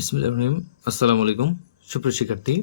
বিসমিল্লাহির রহিম। আসসালামু আলাইকুম। সুপ্রিয় শিক্ষার্থী,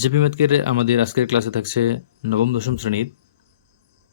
জেপি ম্যাথকের আমাদের আজকের ক্লাসে থাকছে নবম, দশম শ্রেণির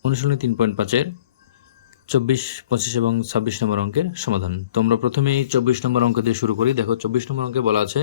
অনুশীলনী তিন পয়েন্ট পাঁচের চব্বিশ, পঁচিশ এবং ছাব্বিশ নম্বর অঙ্কের সমাধান। তো আমরা প্রথমেই চব্বিশ নম্বর অঙ্ক দিয়ে শুরু করি। দেখো, চব্বিশ নম্বর অঙ্কে বলা আছে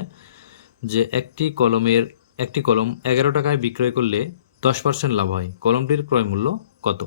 যে একটি কলমের, একটি কলম এগারো টাকায় বিক্রয় করলে দশ পার্সেন্ট লাভ হয়। কলমটির ক্রয় মূল্য কত?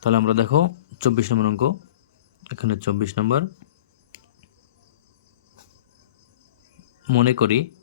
তাহলে আমরা দেখো, চব্বিশ নম্বর অঙ্ক, এখানে চব্বিশ নম্বর মনে করি।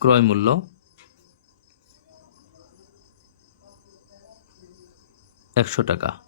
ক্রয় মূল্য। একশো টাকা।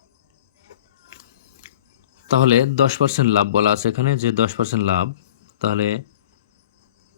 তাহলে দশ পার্সেন্ট লাভ বলা আছে এখানে। যে দশ পার্সেন্ট লাভ, তাহলে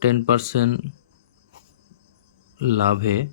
টেন পার্সেন্ট লাভে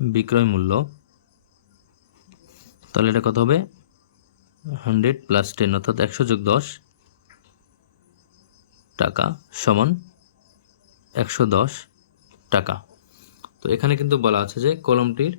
বিক্রয় মূল্য। তাহলে এটা কত হবে? হান্ড্রেড প্লাস টেন অর্থাৎ একশো যোগ দশ টাকা সমান একশো দশ টাকা। তো এখানে কিন্তু বলা আছে যে কলমটির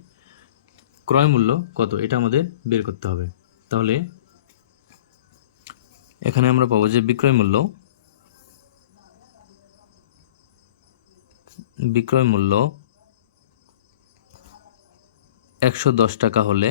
ক্রয় মূল্য কত? এটা আমাদের বের করতে হবে। তাহলে এখানে আমরা পাবো যে বিক্রয় মূল্য বিক্রয় মূল্য একশো দশ টাকা হলে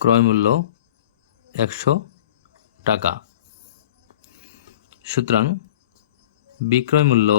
ক্রয় মূল্য একশো টাকা। সুতরাং বিক্রয় মূল্য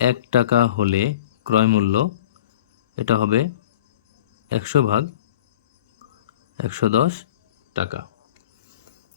এক টাকা হলে ক্রয় মূল্য এটা হবে একশো ভাগ একশো দশ টাকা।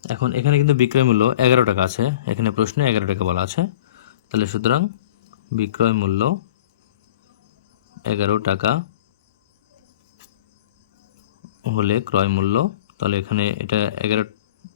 এখন এখানে কিন্তু বিক্রয় মূল্য এগারো টাকা আছে। এখানে প্রশ্নে এগারো টাকা বলা আছে। তাহলে সুতরাং বিক্রয় মূল্য এগারো টাকা হলে ক্রয় মূল্য, তাহলে এখানে এটা এগারো,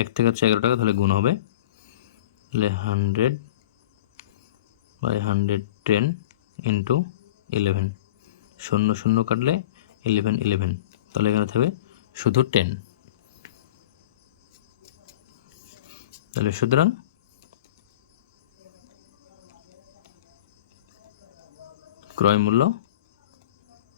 এক থেকে হচ্ছে এগারো টাকা, তাহলে গুণ হবে। তাহলে hundred by hundred ten into eleven শূন্য শূন্য কাটলে ইলেভেন ইলেভেন তাহলে এখানে থাকবে শুধু টেন তাহলে সুতরাং ক্রয় মূল্য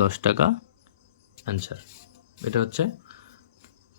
দশ টাকা। অ্যান্সার এটা হচ্ছে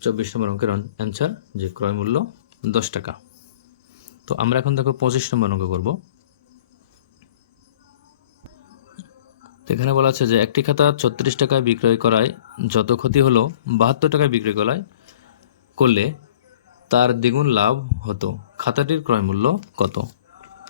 চব্বিশ নম্বর অঙ্কের অ্যান্সার যে ক্রয় মূল্য দশ টাকা। তো আমরা এখন দেখো পঁচিশ নম্বর অঙ্ক করব। এখানে বলা আছে যে, একটি খাতা ছত্রিশ টাকায় বিক্রয় করায় যত ক্ষতি হলো, বাহাত্তর টাকায় বিক্রয় করায় করলে তার দ্বিগুণ লাভ হতো। খাতাটির ক্রয় মূল্য কত?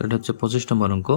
এটা হচ্ছে পঁচিশ নম্বর অঙ্ক।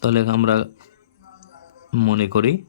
তাহলে আমরা মনে করি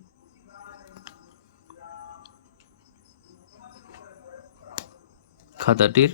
খাতাটির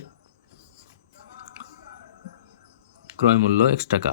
ক্রয় মূল্য এক্স টাকা।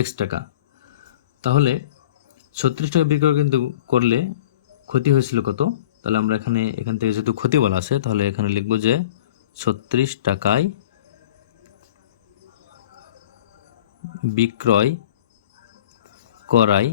এক্স টাকা। তাহলে ছত্রিশ টাকা বিক্রয় কিন্তু করলে ক্ষতি হয়েছিল কত? তাহলে আমরা এখানে, এখান থেকে যেহেতু ক্ষতি বলা আছে, তাহলে এখানে লিখব যে ছত্রিশ টাকায় বিক্রয় করায়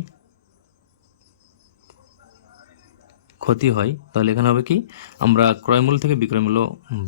ক্ষতি হয়, তাহলে এখানে হবে কি? আমরা ক্রয় মূল্য থেকে বিক্রয় মূল্য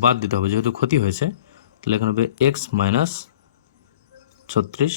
বাদ দিতে হবে। যেহেতু ক্ষতি হয়েছে, তাহলে এখানে হবে এক্স মাইনাস ছত্রিশ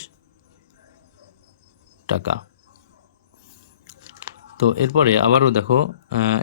টাকা। তো এরপরে আবারও দেখো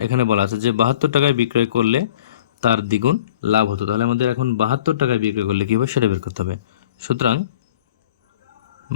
এখানে বলা আছে যে বাহাত্তর টাকায় বিক্রয় করলে তার দ্বিগুণ লাভ হতো। তাহলে আমাদের এখন বাহাত্তর টাকায় বিক্রয় করলে কী হবে? সেটা বের করতে হবে। সুতরাং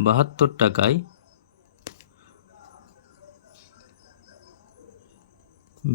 বাহাত্তর টাকায়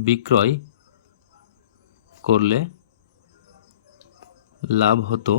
বিক্রয় করলে লাভ হতো।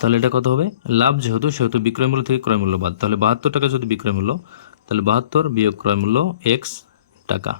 তাহলে এটা কত হবে? লাভ যেহেতু, সেহেতু বিক্রয় মূল্য থেকে ক্রয় মূল্য বাদ। তাহলে বাহাত্তর টাকা যদি বিক্রয় মূল্য, তাহলে বাহাত্তর বিয়োগ ক্রয় মূল্য এক্স টাকা।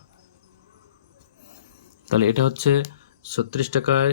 তাহলে এটা হচ্ছে ছত্রিশ টাকায়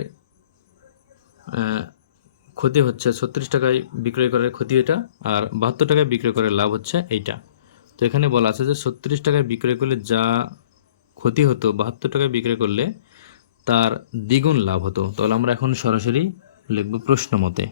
ক্ষতি হচ্ছে ছত্রিশ টাকায় বিক্রয় করার ক্ষতি এটা, আর বাহাত্তর টাকায় বিক্রয় করার লাভ হচ্ছে এইটা। তো এখানে বলা আছে যে ছত্রিশ টাকায় বিক্রয় করলে যা ক্ষতি হতো, বাহাত্তর টাকায় বিক্রয় করলে তার দ্বিগুণ লাভ হতো। তাহলে আমরা এখন সরাসরি লিখব প্রশ্ন মতে।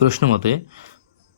প্রশ্ন মতে,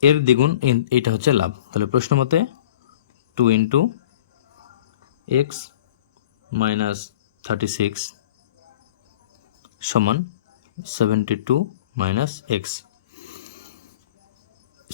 এর দ্বিগুণ এইটা হচ্ছে লাভ। তাহলে প্রশ্ন মতে two into x minus thirty six সমান সেভেন্টি টু মাইনাস এক্স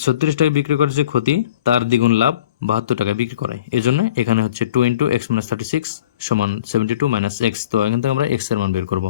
ছত্রিশ টাকায় বিক্রি করার যে ক্ষতি, তার দ্বিগুণ লাভ বাহাত্তর টাকায় বিক্রি করায় এই জন্য এখানে হচ্ছে two into x minus thirty six সমান সেভেন্টি টু মাইনাস এক্স তো এখান থেকে আমরা এক্সের মান বের করব।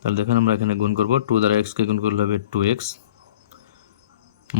তাহলে দেখেন আমরা এখানে গুণ করব টু দ্বারা এক্সকে গুণ করলে হবে two x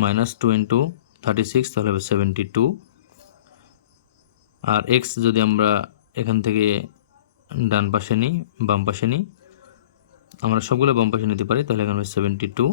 minus two into thirty six তাহলে হবে সেভেন্টি টু আর এক্স যদি আমরা এখান থেকে ডান পাশে নিই, বাম পাশে নিই, আমরা সবগুলো বাম পাশে নিতে পারি, তাহলে এখানে হবে সেভেন্টি টু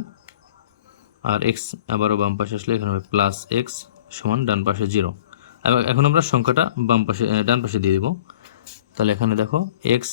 আর এক্স আবারও বাম পাশে আসলে এখানে হবে প্লাস এক্স সমান ডান পাশে জিরো এখন আমরা সংখ্যাটা বাম পাশে ডান পাশে দিয়ে দেবো। তাহলে এখানে দেখো এক্স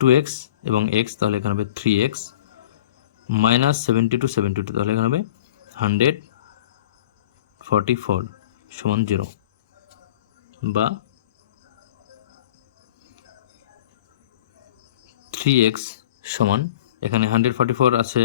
টু এক্স এবং এক্স তাহলে এখানে হবে three x minus seventy two seventy two তাহলে এখানে হবে হান্ড্রেড ফর্টি ফোর সমান জিরো বা থ্রি এক্স সমান, এখানে হান্ড্রেড ফর্টি ফোর আছে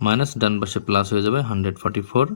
মাইনাস ডান পাশে প্লাস হয়ে যাবে হান্ড্রেড ফর্টি ফোর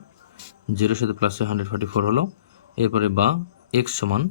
জিরোর সাথে প্লাস হয়ে হান্ড্রেড ফর্টি ফোর হলো। এরপরে বা এক্স সমান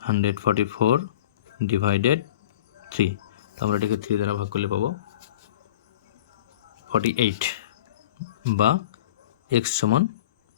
hundred forty four divided three আমরা এটাকে থ্রি দ্বারা ভাগ করলে পাবো ফর্টি এইট বা এক্স সমান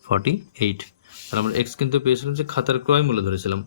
ফর্টি এইট তাহলে আমরা এক্স কিন্তু পেয়েছিলাম যে খাতার ক্রয় মূল্য ধরেছিলাম।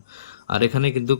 আর এখানে কিন্তু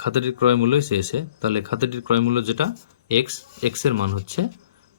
খাতাটির ক্রয় মূল্যই চেয়েছে। তাহলে খাতাটির ক্রয় মূল্য যেটা এক্স এক্সের মান হচ্ছে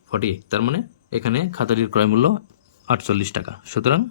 ফর্টি এইট তার মানে এখানে খাতাটির ক্রয় মূল্য আটচল্লিশ টাকা। সুতরাং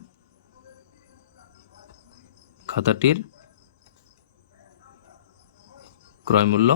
খাতাটির ক্রয় মূল্য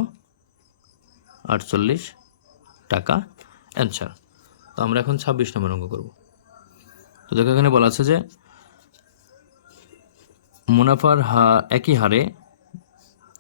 আটচল্লিশ টাকা অ্যান্সার। তো আমরা এখন ছাব্বিশ নম্বর অঙ্ক করব। তো দেখো এখানে বলা আছে যে মুনাফার হার একই হারে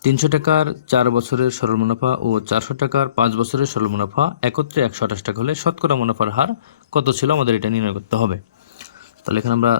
তিনশো টাকার চার বছরের সরল মুনাফা ও চারশো টাকার পাঁচ বছরের সরল মুনাফা, একত্রে একশো আঠাশ টাকা হলে শতকরা মুনাফার হার কত ছিল আমাদের এটা নির্ণয় করতে হবে। তাহলে এখানে আমরা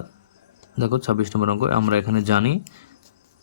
দেখো ছাব্বিশ নম্বর অঙ্ক, আমরা এখানে জানি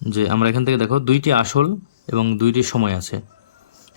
যে আমরা এখান থেকে দেখো দুইটি আসল এবং দুইটি সময় আছে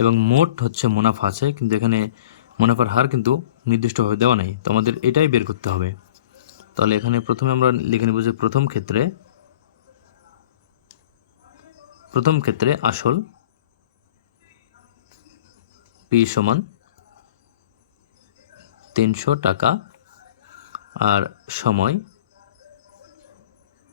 এবং মোট হচ্ছে মুনাফা আছে, কিন্তু এখানে মুনাফার হার কিন্তু নির্দিষ্টভাবে দেওয়া নেই। তো আমাদের এটাই বের করতে হবে। তাহলে এখানে প্রথমে আমরা লিখে নেব যে প্রথম ক্ষেত্রে প্রথম ক্ষেত্রে আসল পি সমান তিনশো টাকা আর সময়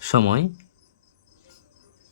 সময়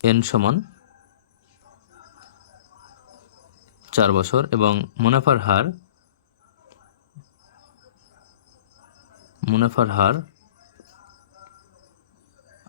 এন সমান চার বছর এবং মুনাফার হার মুনাফার হার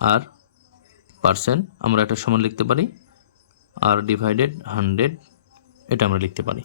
আর পার্সেন্ট আমরা একটা সমান লিখতে পারি, আর ডিভাইডেড হান্ড্রেড এটা আমরা লিখতে পারি।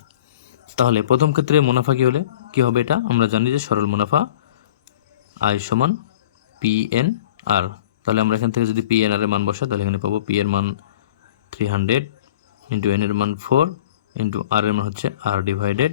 তাহলে প্রথম ক্ষেত্রে মুনাফা কী হলে? কী হবে এটা? আমরা জানি যে সরল মুনাফা আই সমান পি এন আর, তাহলে আমরা এখান থেকে যদি পি এন আর এর মান বসাই, তাহলে এখানে পাবো পি এর মান থ্রি হান্ড্রেড ইন্টু এন এর মান ফোর ইন্টু আর এর মান হচ্ছে আর ডিভাইডেড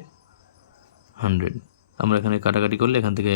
হান্ড্রেড। আমরা এখানে কাটাকাটি করলে এখান থেকে,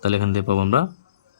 তাহলে এখান থেকে পাবো আমরা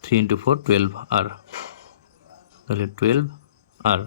three into four twelve r. তাহলে টুয়েলভ আর,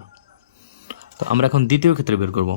তো আমরা এখন দ্বিতীয় ক্ষেত্রে বের করব।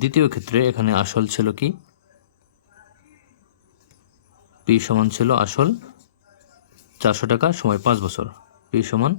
দ্বিতীয় ক্ষেত্রে এখানে আসল ছিল কি? পি সমান ছিল আসল চারশো টাকা সময় পাঁচ বছর। পি সমান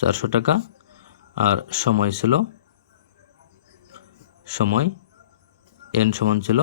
চারশো টাকা আর সময় ছিল সময় এন সমান ছিল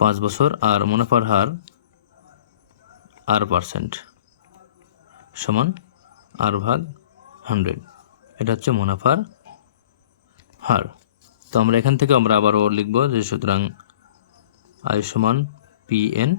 পাঁচ বছর আর মুনাফার হার আর পার্সেন্ট সমান আর ভাগ হান্ড্রেড। এটা হচ্ছে মুনাফার হার। তো আমরা এখান থেকে আমরা আবারও লিখব যে সুতরাং আয় সমান পি এন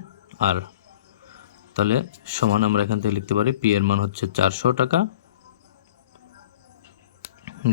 আর। তাহলে সমান আমরা এখান থেকে লিখতে পারি, পি এর মান হচ্ছে চারশো টাকা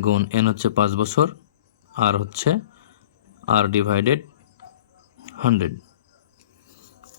গুণ এন হচ্ছে পাঁচ বছর, আর হচ্ছে আর ডিভাইডেড হান্ড্রেড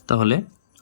তাহলে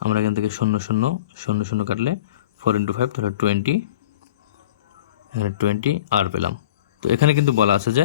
আমরা এখান থেকে শূন্য শূন্য শূন্য শূন্য কাটলে ফোর ইন্টু ফাইভ তাহলে টোয়েন্টি এখানে টোয়েন্টি আর পেলাম। তো এখানে কিন্তু বলা আছে যে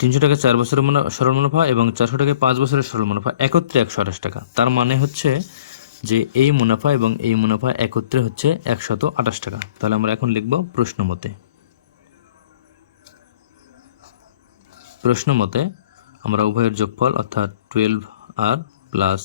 তিনশো টাকা চার বছরের মুনা, সরল মুনাফা এবং চারশো টাকায় পাঁচ বছরের সরল মুনাফা একত্রে একশো আঠাশ টাকা। তার মানে হচ্ছে যে এই মুনাফা এবং এই মুনাফা একত্রে হচ্ছে একশত আঠাশ টাকা। তাহলে আমরা এখন লিখব প্রশ্ন মতে। প্রশ্ন মতে, আমরা উভয়ের যোগফল অর্থাৎ twelve r plus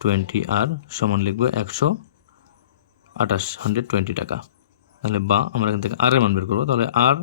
twenty r সমান লিখব একশো আঠাশ হান্ড্রেড টোয়েন্টি টাকা। তাহলে বা, আমরা এখান থেকে আর এর মান বের করব। তাহলে আর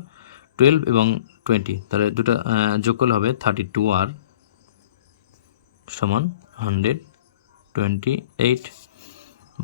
টুয়েলভ এবং টোয়েন্টি তাহলে দুটো যোগ করলে হবে থার্টি টু আর সমান হান্ড্রেড টোয়েন্টি এইট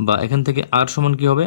বা এখান থেকে আর সমান কী হবে?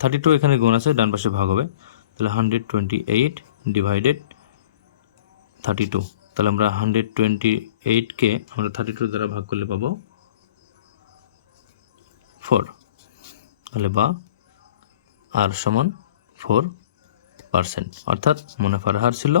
থার্টি টু এখানে গুণ আছে, ডান পাশে ভাগ হবে। তাহলে hundred twenty eight divided thirty two তাহলে আমরা হান্ড্রেড টোয়েন্টি এইটকে আমরা থার্টি টু দ্বারা ভাগ করলে পাবো ফোর তাহলে বা আর সমান ফোর পার্সেন্ট অর্থাৎ মুনাফার হার ছিল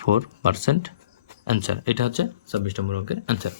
ফোর পার্সেন্ট অ্যান্সার এটা হচ্ছে ছাব্বিশ নম্বর অঙ্কের অ্যান্সার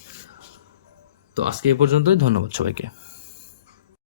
তো আজকে এ পর্যন্তই। ধন্যবাদ সবাইকে।